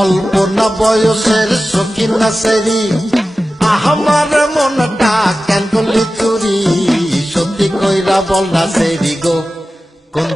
অল্প না বয়সের সখিন না সেরি আমার মনটা কেন করলি চুরি? সত্যি কইরা বল না সেরি গো, কোন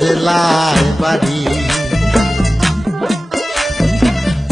বাড়ি?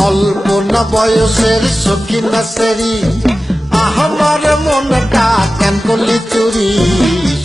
অল্প না বয়সের সখিন না সেরি আমার মনটা কেন করলি চুরি?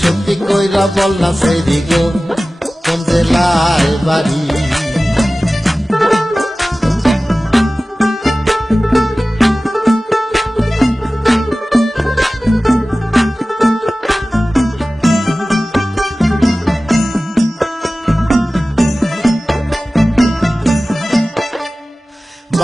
সত্যি কইরা বল না সেরি গো, কোন বাড়ি?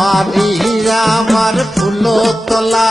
বাড়িরা আমার ফুলো তোলা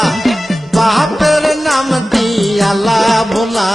বাপের নাম দিয়ালা ভোলা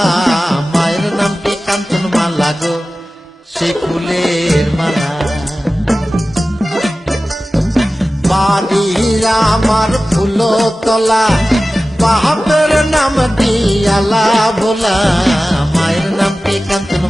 মায়ের নাম কি কাঞ্চন মালা গো? সে ফুলের মালা। বাড়িরা আমার ফুলো তোলা বাপের নাম দিয়ালা ভোলা মায়ের নাম কি কাঞ্চন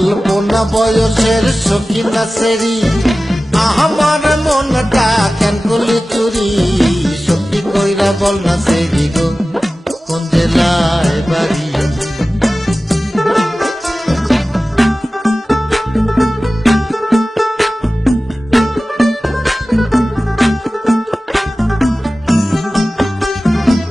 অল্প না বয়সের সখিনা সেরি আমার মনটা কেন কলি চুরি? সত্যি কইরা বল না সেরি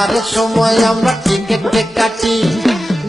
আটটার সময় আমরা টিকেটে কাটি।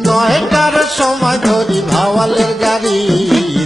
নয়টার সময় ধরি ভাওয়ালের গাড়ি।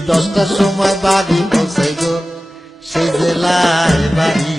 দশটার সময় বাড়ি পৌঁছাই গো সেই জেলায় বাড়ি।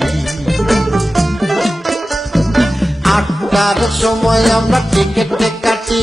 আটটার সময় আমরা টিকেটে কাটি।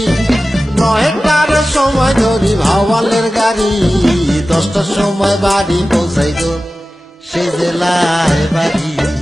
নয়টার সময় ধরি ভাওয়ালের গাড়ি। দশটার সময় বাড়ি পৌঁছাই গো সেই জেলায় বাড়ি।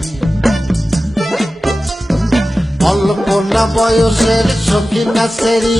অল্প না বয়সের সখী না সেরি।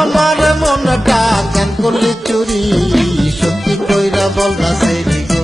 আমার মনটা কেন করলি চুরি? সত্যি কইরা বল না সেরি গো,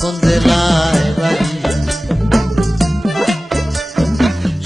কোন জেলায় বাড়ি?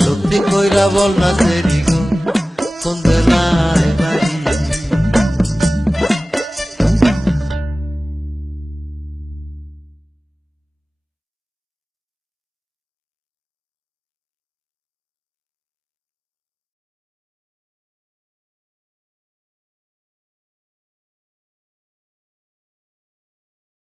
সত্যি কইরা বল না সেরি